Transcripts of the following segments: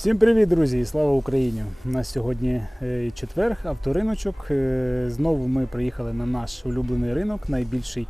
Всім привіт, друзі! і Слава Україні! У нас сьогодні е, четверг, авториночок. Е, Знову ми приїхали на наш улюблений ринок, найбільший,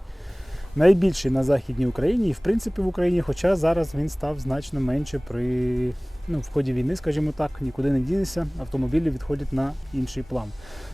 найбільший на Західній Україні і в принципі в Україні, хоча зараз він став значно менше при ну, в ході війни, скажімо так, нікуди не дінешся, автомобілі відходять на інший план.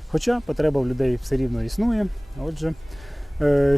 Хоча потреба в людей все рівно існує. Отже,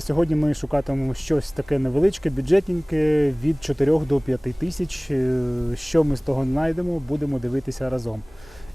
Сьогодні ми шукатимемо щось таке невеличке, бюджетненьке від 4 до 5 тисяч. Е, Що ми з того знайдемо, будемо дивитися разом.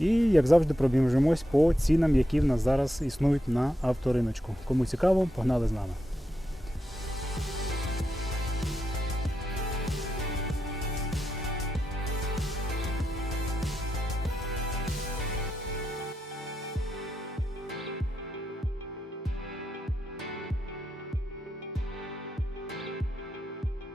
І як завжди пробіжимось по цінам, які в нас зараз існують на авториночку. Кому цікаво, погнали з нами.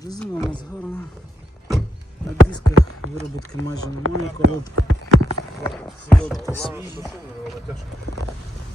Резина у нас гарна. На дисках вироботки майже немає, коробки. Коробки свій.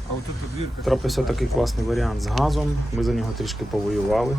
А от тут двірка. Трапився такий класний варіант з газом. Ми за нього трішки повоювали.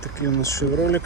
Такий у нас шевролик.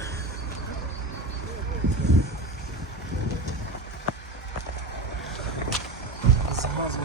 З газом.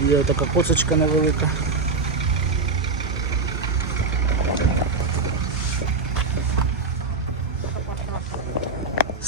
Є така косочка невелика.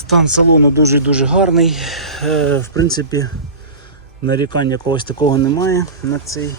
Стан салону дуже-дуже гарний. Е, В принципі, нарікань якогось такого немає на цей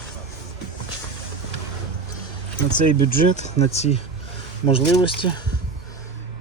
на цей бюджет, на ці можливості.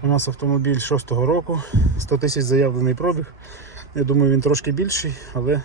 У нас автомобіль 6-го року, 100 тисяч заявлений пробіг. Я думаю, він трошки більший, але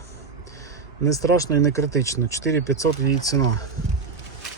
не страшно і не критично. 4500 її ціна.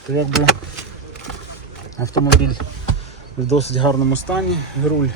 То якби автомобіль в досить гарному стані. Руль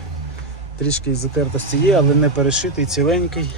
трішки затертості є, але не перешитий, ціленький.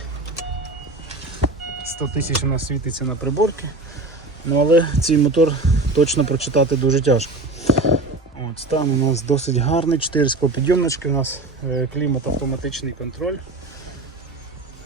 100 тисяч у нас світиться на приборки. Ну, але цей мотор точно прочитати дуже тяжко. От, стан у нас досить гарний, 4 склопідйомнички, у нас е, клімат автоматичний контроль.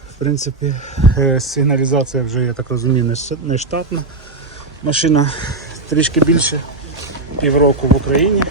В принципі, е, сигналізація вже, я так розумію, не штатна. Машина трішки більше півроку в Україні.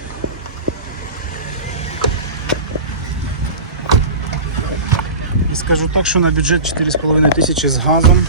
Скажу так, що на бюджет 4,5 тисячі з газом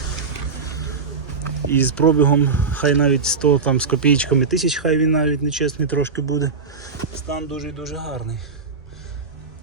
і з пробігом хай навіть 100 там, з копійками тисяч, хай він навіть нечесний трошки буде. Стан дуже і дуже гарний.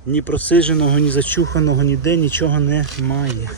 Ні просиженого, ні зачуханого, ніде нічого немає.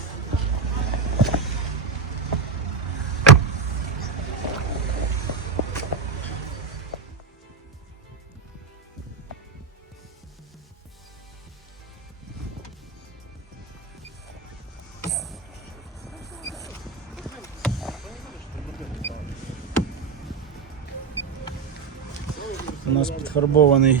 Нас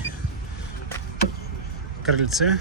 крильце.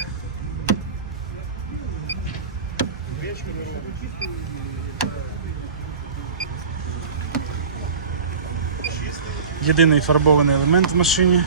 Єдиний фарбований елемент в машині.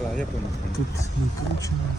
Да, я понял. Тут накручено.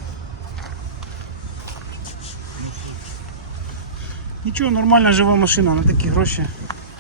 Нічого, нормальна жива машина, на такі гроші,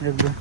якби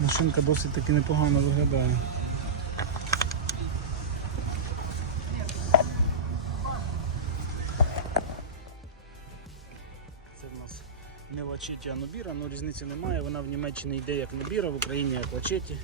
машинка досить таки непогано виглядає. Це в нас не Лачеті, а Нобіра, але різниці немає. Вона в Німеччині йде як Нобіра, в Україні як Лачеті.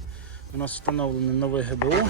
У нас встановлене нове ГБО.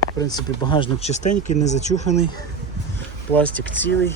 В принципі, багажник чистенький, не зачуханий, пластик цілий.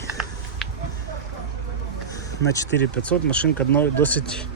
На 4500 машинка досить,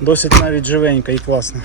досить навіть живенька і класна.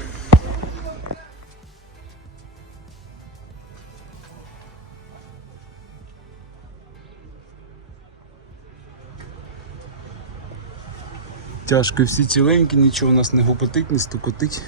Тяжко всі ціленькі, нічого у нас не гупотить, не стукотить.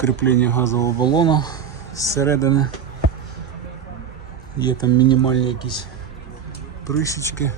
Кріплення газового балону зсередини. Є там мінімальні якісь прищечки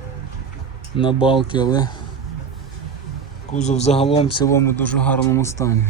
на балки, але Кузов загалом в цілому дуже гарному стані.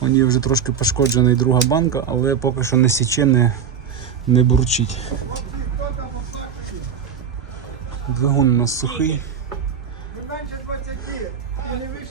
Он є вже трошки пошкоджений друга банка, але поки що не січе, не, не бурчить. Двигун у нас сухий.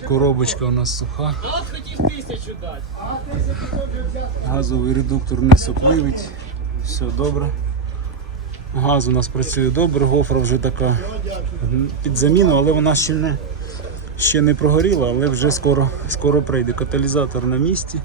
Коробочка у нас суха. Газовий редуктор не сопливить. Все добре. Газ у нас працює добре, гофра вже така під заміну, але вона ще не, ще не прогоріла, але вже скоро, скоро прийде. Каталізатор на місці.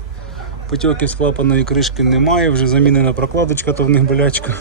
Потьоків з клапаної кришки немає, вже замінена прокладочка, то в них болячка.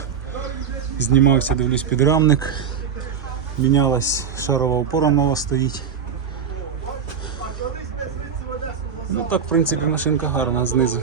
Знімався, дивлюсь, підрамник. Мінялась шарова опора нова стоїть. Ну так, в принципі, машинка гарна знизу.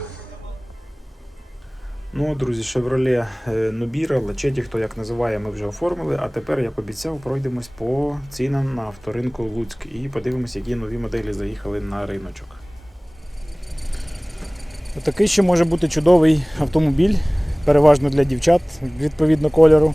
Ну, друзі, Chevrolet е, Nubira, Лачеті, хто як називає, ми вже оформили. А тепер, як обіцяв, пройдемось по цінам на авторинку Луцьк і подивимось, які нові моделі заїхали на риночок. Такий ще може бути чудовий автомобіль, переважно для дівчат, відповідно кольору.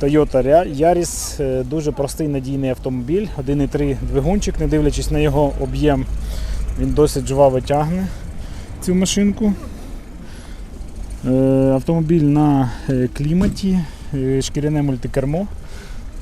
Toyota Yaris е, дуже простий надійний автомобіль, 1,3 двигунчик, не дивлячись на його об'єм, він досить жваво тягне цю машинку. Е, Автомобіль на е, кліматі, е, шкіряне мультикермо.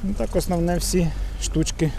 Ну, Так основне всі штучки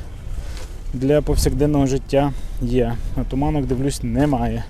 для повсякденного життя є. А туманок, дивлюсь, немає.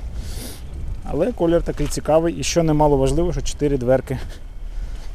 Але колір такий цікавий і що немало важливо, що 4 дверки.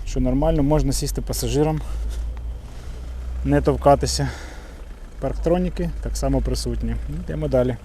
Що нормально, можна сісти пасажирам, не товкатися. Парктроніки так само присутні. Йдемо далі.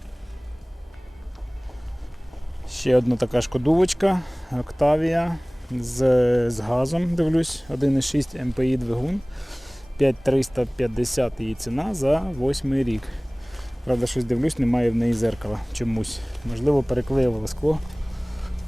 Ще одна така шкодувочка Octavia з, з газом, дивлюсь, 1,6 MPI двигун. 5350 її ціна за 8 рік. Правда, щось дивлюсь, немає в неї зеркала чомусь. Можливо, переклеювали скло.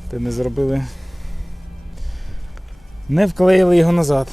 Та не зробили. Не вклеїли його назад.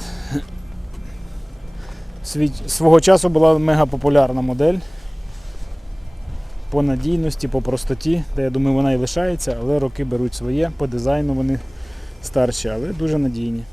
Свого часу була мега популярна модель. По надійності, по простоті, де я думаю, вона і лишається, але роки беруть своє, по дизайну вони старші, але дуже надійні.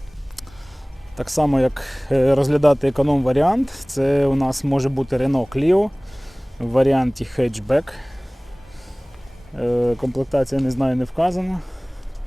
Так само, як е, розглядати економ-варіант, це у нас може бути Renault Clio в варіанті хетчбек. Е, Комплектація не знаю, не вказана.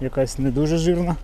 Якась не дуже жирна.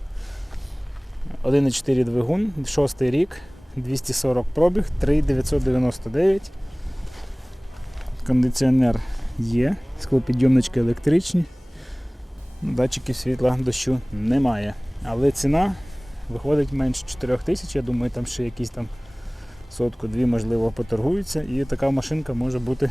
1,4 двигун, 6 рік, 240 пробіг, 3,999. Кондиціонер є, склопідйомнички електричні. Датчиків світла дощу немає. Але ціна виходить менше 4 тисяч. Я думаю, там ще якісь там сотку-дві, можливо, поторгуються. І така машинка може бути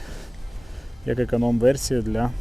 як економ-версія для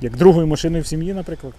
як другою машиною в сім'ї, наприклад.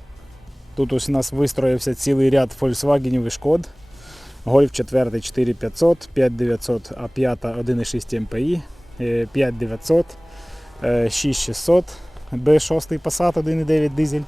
Тут ось у нас вистроївся цілий ряд Volkswagen і Шкод. Golf 4 4500, 5900, а 5 1,6 MPI, е, 5900, е, 6600, B6 Passat 1,9 дизель.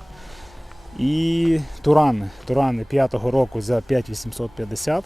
І Турани. Турани 5-го року за 5850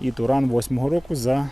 і Туран 8-го року за,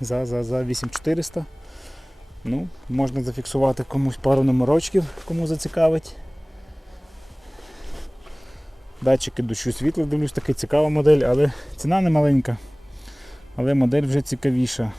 за, за, за 8400. Ну, можна зафіксувати комусь пару номерочків, кому зацікавить. Датчики дощу світла, дивлюсь, така цікава модель, але ціна не маленька. Але модель вже цікавіша.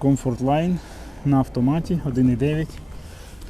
Comfort Line на автоматі 1.9.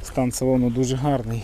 Стан салону дуже гарний.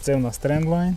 Це у нас Trendline.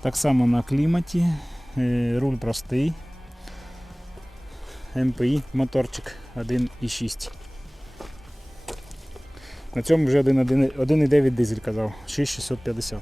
Так само на кліматі. Е, Руль простий. MPI моторчик 1.6. На цьому вже 1.9 дизель казав, 6650.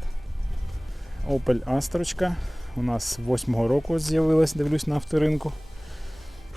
Opel Astra у нас 8-го року з'явилась, дивлюсь на авторинку.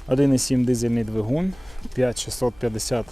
1,7 дизельний двигун, 5650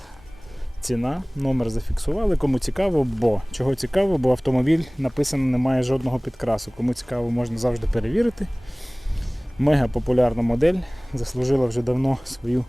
ціна, номер зафіксували. Кому цікаво, бо чого цікаво, бо автомобіль написано немає жодного підкрасу. Кому цікаво, можна завжди перевірити. Мега популярна модель, заслужила вже давно свою,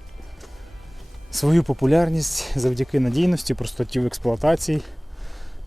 свою популярність завдяки надійності, простоті в експлуатації.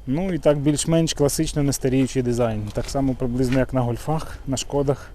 Ну і так більш-менш класично нестаріючий дизайн. Так само приблизно як на гольфах, на шкодах.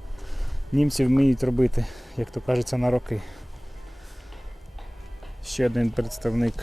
Німці вміють робити, як то кажеться, на роки. Ще один представник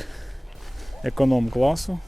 економ класу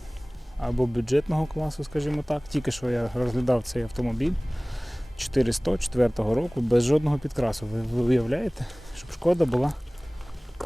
або бюджетного класу, скажімо так. Тільки що я розглядав цей автомобіль 404 року без жодного підкрасу. Ви, уявляєте, щоб шкода була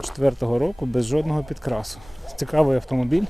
четвертого року без жодного підкрасу. Цікавий автомобіль.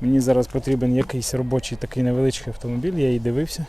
Мені зараз потрібен якийсь робочий такий невеличкий автомобіль, я її дивився.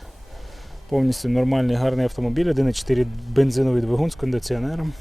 Повністю нормальний гарний автомобіль, 1,4 бензиновий двигун з кондиціонером.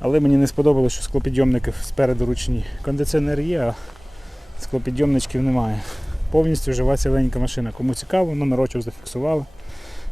Але мені не сподобалося, що склопідйомники спереду ручні. Кондиціонер є, а склопідйомничків немає. Повністю жива ціленька машина. Кому цікаво, номерочок зафіксували.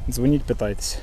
Дзвоніть, питайтеся.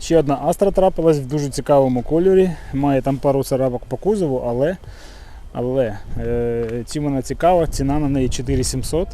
Ще одна Астра трапилась в дуже цікавому кольорі. Має там пару царапок по кузову, але, але е, чим вона цікава, ціна на неї 4700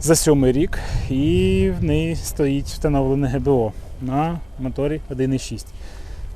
за сьомий рік. І в неї стоїть встановлене ГБО на моторі 1.6.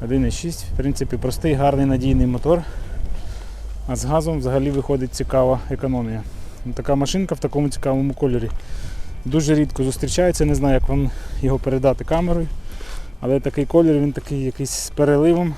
1.6, в принципі, простий, гарний надійний мотор. А з газом взагалі виходить цікава економія. Така машинка в такому цікавому кольорі. Дуже рідко зустрічається, не знаю, як вам його передати камерою. Але такий колір, він такий якийсь з переливом.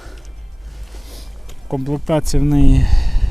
Комплектація в неї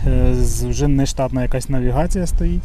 е, вже не штатна якась навігація стоїть.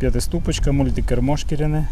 П'ятиступочка, мультикермо шкіряне,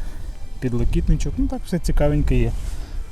підлокітничок. Ну так все цікавеньке є.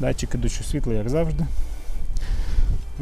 Датчики дощу світла, як завжди.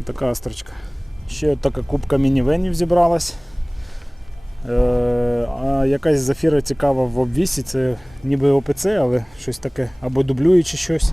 Така астрочка. Ще така кубка мінівенів зібралась. Е, а якась зафіра цікава в обвісі, це ніби ОПЦ, але щось таке або дублюючи щось,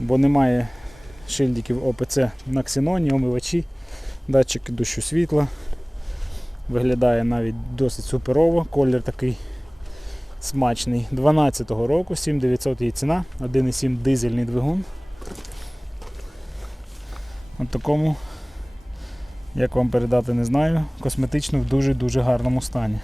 бо немає шильдиків ОПЦ на ксеноні, омивачі, датчики дощу світла. Виглядає навіть досить суперово, колір такий смачний. 12-го року, 7900 її ціна, 1,7 дизельний двигун. От такому, як вам передати, не знаю, косметично в дуже-дуже гарному стані.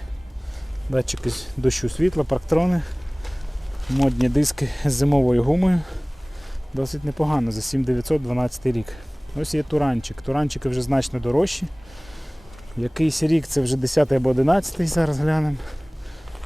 Датчики з дощу світла, парктрони, модні диски з зимовою гумою. Досить непогано за 7912 рік. Ось є туранчик. Туранчики вже значно дорожчі. Якийсь рік це вже 10 або 11 зараз глянемо.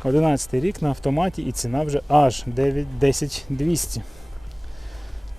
11 рік на автоматі і ціна вже аж 9, 10 200.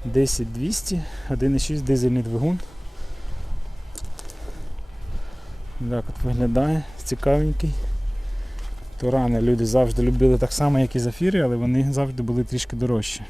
10 200, 1,6 дизельний двигун. Так от виглядає, цікавенький. Турани люди завжди любили так само, як і зафіри, але вони завжди були трішки дорожчі.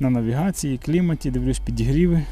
На навігації, кліматі, дивлюсь підігріви.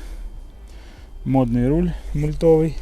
Модний руль мультовий.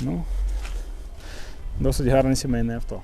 Ну, досить гарне сімейне авто.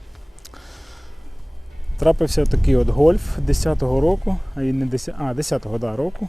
Трапився такий от гольф 10-го року, а не 10, а 10-го да, року.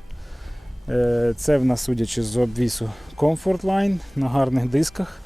Е, Це в нас, судячи з обвісу, Comfort Line на гарних дисках.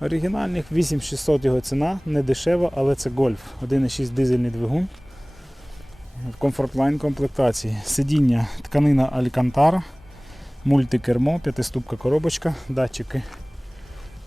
Оригінальних 8600 його ціна, не дешева, але це гольф. 1,6 дизельний двигун. В Comfort Line комплектації. Сидіння тканина Алькантара, мультикермо, п'ятиступка коробочка, датчики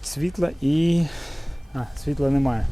світла і. А, світла немає.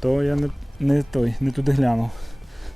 То я не, не той, не туди глянув.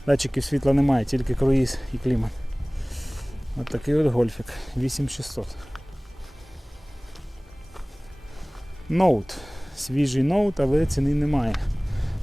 Датчиків світла немає, тільки круїз і клімат. Ось такий от гольфік. 8600. Ноут. Свіжий ноут, але ціни немає.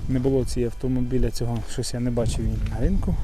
Не було цієї автомобіля цього, щось я не бачив він на ринку.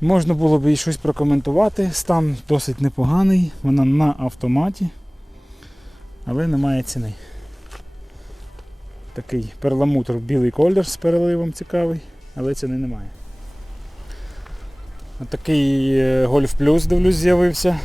Можна було б і щось прокоментувати. Стан досить непоганий, вона на автоматі, але немає ціни. Такий перламутр білий колір з переливом цікавий, але ціни немає. Такий Golf Plus, дивлюсь, з'явився.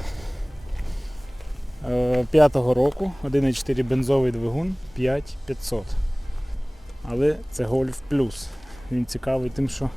Е, П'ятого року, 1,4 бензовий двигун 5500. Але це Golf Plus. Він цікавий тим, що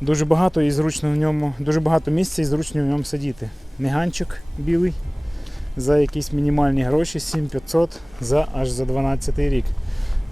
дуже багато і зручно в ньому, дуже багато місця і зручно в ньому сидіти. Міганчик білий за якісь мінімальні гроші 7500 за аж за 12 рік.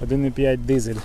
1,5 дизель.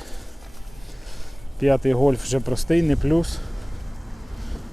П'ятий гольф вже простий, не плюс.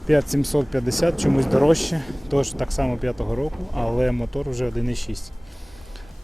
5750, чомусь дорожче, тож так само 5-го року, але мотор вже 1,6.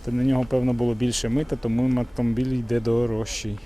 То на нього, певно, було більше мита, тому автомобіль йде дорожчий.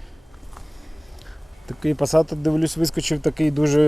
Такий Passat, дивлюсь, вискочив такий дуже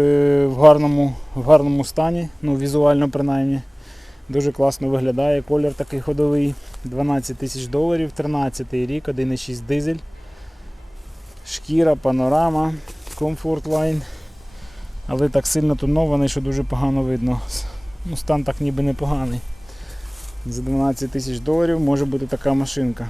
в гарному, в гарному стані, ну візуально принаймні. Дуже класно виглядає, колір такий ходовий. 12 тисяч доларів, 13 рік, 1,6 дизель. Шкіра, панорама, Comfort Line. Але так сильно тонований, що дуже погано видно. Ну, стан так ніби непоганий. За 12 тисяч доларів може бути така машинка.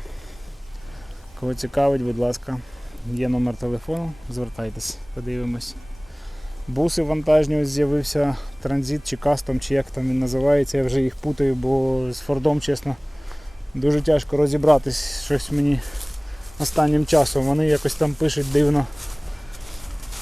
Кого цікавить, будь ласка, є номер телефону, звертайтесь, подивимось. Буси вантажні ось з'явився транзит чи кастом, чи як там він називається, я вже їх путаю, бо з Фордом, чесно, дуже тяжко розібратись щось мені останнім часом. Вони якось там пишуть дивно.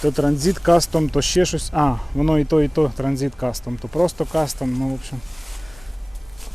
То транзит кастом, то ще щось. А, воно і то, і то транзит кастом, то просто кастом, ну в общем.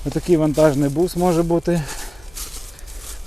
Отакий вантажний бус може бути.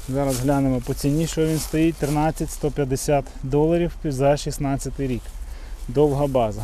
Зараз глянемо по ціні, що він стоїть. 13 150 доларів за 16 рік. Довга база.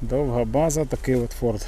Довга база, такий от Ford.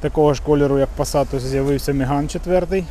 Такого ж кольору, як Passat, з'явився Меган 4.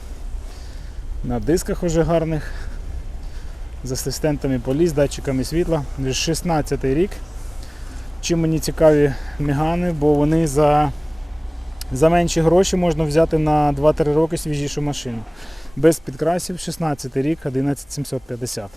На дисках уже гарних. З асистентами поліс, датчиками світла. 16 рік. Чим мені цікаві Мегани, бо вони за, за менші гроші можна взяти на 2-3 роки свіжішу машину. Без підкрасів 16 рік 11750.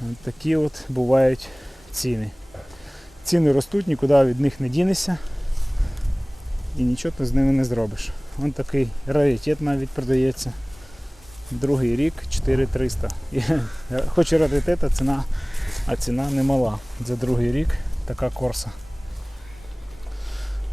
От такі от бувають ціни. Ціни ростуть, нікуди від них не дінешся. І нічого ти з ними не зробиш. Ось такий раритет навіть продається. Другий рік 4300. І, Хоч і раритет, а ціна, а ціна немала. За другий рік така корса.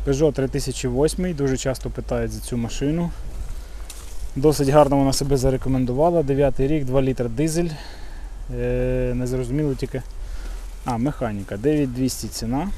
Peugeot 3008, дуже часто питають за цю машину. Досить гарно вона себе зарекомендувала. 9 рік, 2 літр дизель. Е, не зрозуміло тільки. А, механіка. 9200 ціна.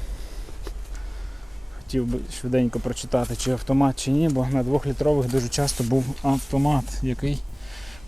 Хотів би швиденько прочитати, чи автомат, чи ні, бо на 2-літрових дуже часто був автомат, який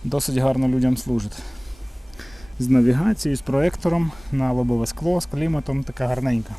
досить гарно людям служить. З навігацією, з проектором на лобове скло, з кліматом, така гарненька.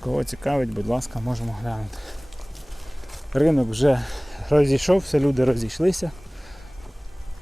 Кого цікавить, будь ласка, можемо глянути. Ринок вже розійшовся, люди розійшлися.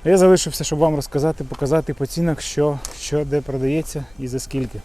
Я залишився, щоб вам розказати, показати по цінах, що, що де продається і за скільки.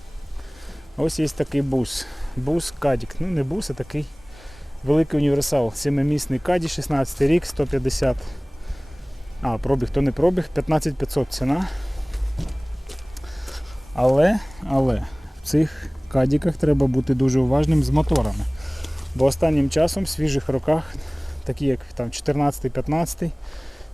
Ось є такий бус. Бус Кадік. Ну не бус, а такий великий універсал. Сімимісний Каді, 16 рік, 150. А, пробіг, то не пробіг, 15500 ціна. Але, але в цих кадіках треба бути дуже уважним з моторами. Бо останнім часом в свіжих роках, такі як там 14, 15,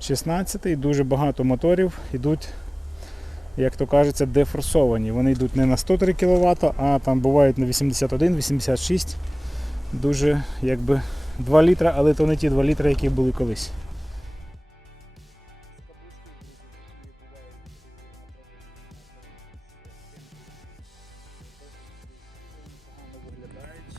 16, дуже багато моторів йдуть, як то кажеться, дефорсовані. Вони йдуть не на 103 кВт, а там бувають на 81, 86. Дуже якби 2 літра, але то не ті 2 літра, які були колись.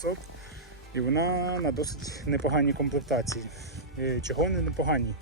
7600. І вона на досить непоганій комплектації. Е, Чого не непоганій?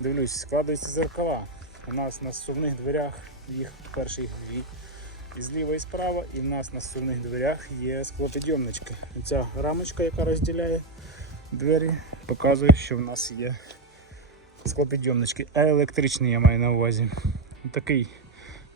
Дивлюсь, складаються зеркала. У нас на сувних дверях їх перших дві. І зліва і справа, і в нас на сувних дверях є склопідйомнички. Ця рамочка, яка розділяє двері, показує, що в нас є склопідйомнички. А електричний я маю на увазі. Такий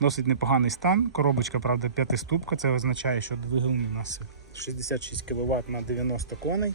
досить непоганий стан. Коробочка, правда, п'ятиступка. Це означає, що двигун у нас 66 кВт на 90 коней.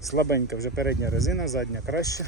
Слабенька вже передня резина, задня краще.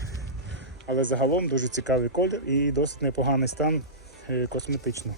Але загалом дуже цікавий колір і досить непоганий стан е, косметично.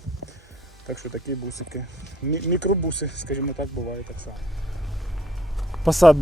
Так що такі бусики. Мікробуси, скажімо так, бувають так само. Passat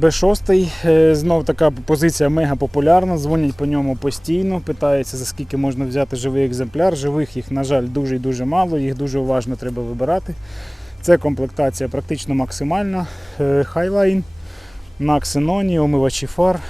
B6, е, знов така позиція мега популярна, дзвонять по ньому постійно, питаються за скільки можна взяти живий екземпляр. Живих їх, на жаль, дуже і дуже мало, їх дуже уважно треба вибирати. Це комплектація практично максимальна. Е, Highline на ксеноні, омивачі фар,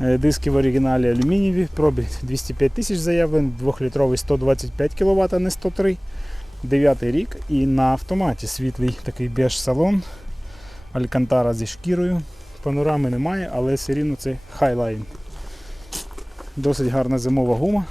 е, диски в оригіналі алюмінієві, пробіг 205 тисяч заявлений, 2-літровий 125 кВт, а не 103. 9 рік і на автоматі світлий такий беж салон. Алькантара зі шкірою. Панорами немає, але все рівно це Highline. Досить гарна зимова гума.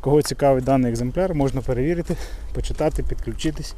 Кого цікавить даний екземпляр, можна перевірити, почитати, підключитись.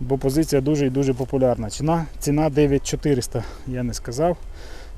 Бо позиція дуже і дуже популярна. Ціна, ціна 9400, я не сказав.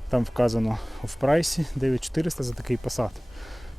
Там вказано в прайсі 9400 за такий Passat.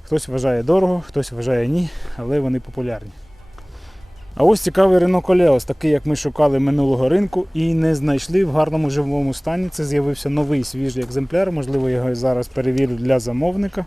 Хтось вважає дорого, хтось вважає ні, але вони популярні. А ось цікавий Renault Koleos, такий, як ми шукали минулого ринку і не знайшли в гарному живому стані. Це з'явився новий свіжий екземпляр, можливо, я його зараз перевірю для замовника.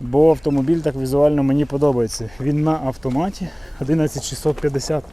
Бо автомобіль так візуально мені подобається. Він на автоматі 11650.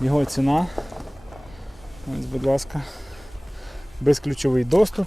Його ціна. Ось, будь ласка. Безключовий доступ,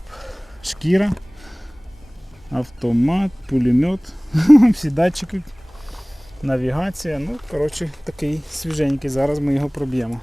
шкіра. автомат, пулемет, всі датчики, навігація. Ну, коротше, такий свіженький. Зараз ми його проб'ємо.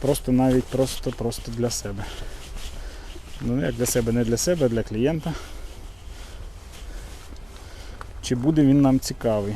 Просто навіть просто, просто для себе. Ну, як для себе, не для себе, а для клієнта. Чи буде він нам цікавий?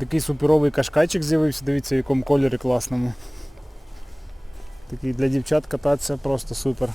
Такий суперовий кашкайчик з'явився, дивіться, в якому кольорі класному. Такий для дівчат кататися просто супер.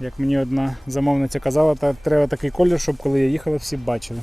Як мені одна замовниця казала, та треба такий колір, щоб коли я їхала, всі бачили.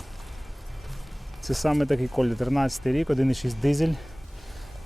Це саме такий колір. 13 рік, 1,6 дизель,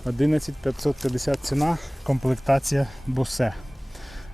11550 ціна, комплектація Bose.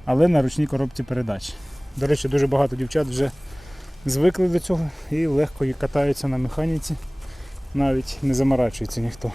Але на ручній коробці передач. До речі, дуже багато дівчат вже звикли до цього і легко катаються на механіці, навіть не заморачується ніхто.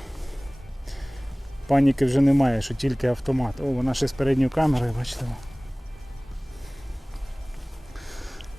Паніки вже немає, що тільки автомат. О, вона ще з передньою камерою, бачите.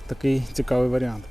Такий цікавий варіант.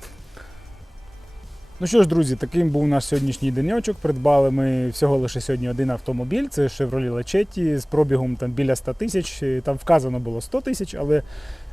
Ну що ж, друзі, таким був наш сьогоднішній денечок. Придбали ми всього лише сьогодні один автомобіль. Це Chevrolet Lachetti з пробігом там біля 100 тисяч. Там вказано було 100 тисяч, але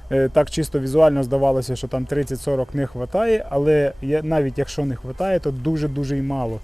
так чисто візуально здавалося, що там 30-40 не вистачає. Але навіть якщо не вистачає, то дуже-дуже і мало.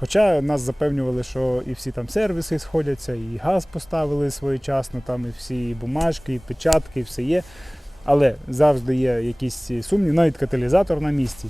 Хоча нас запевнювали, що і всі там сервіси сходяться, і газ поставили своєчасно, там і всі і бумажки, і печатки, і все є. Але завжди є якісь сумні, навіть каталізатор на місці.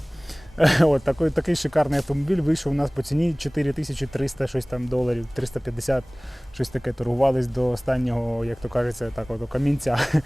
От такий, такий шикарний автомобіль вийшов у нас по ціні 4300 щось там доларів, 350, щось таке торгувались до останнього, як то кажеться, так от камінця.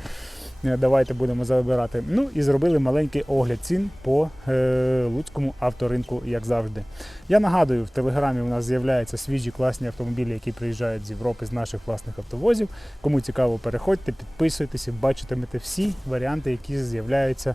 Давайте будемо забирати. Ну і зробили маленький огляд цін по е, луцькому авторинку, як завжди. Я нагадую, в телеграмі у нас з'являються свіжі класні автомобілі, які приїжджають з Європи з наших власних автовозів. Кому цікаво, переходьте, підписуйтесь, бачитимете всі варіанти, які з'являються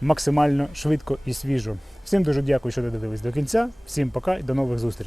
максимально швидко і свіжо. Всім дуже дякую, що додивились до кінця. Всім пока і до нових зустрічей.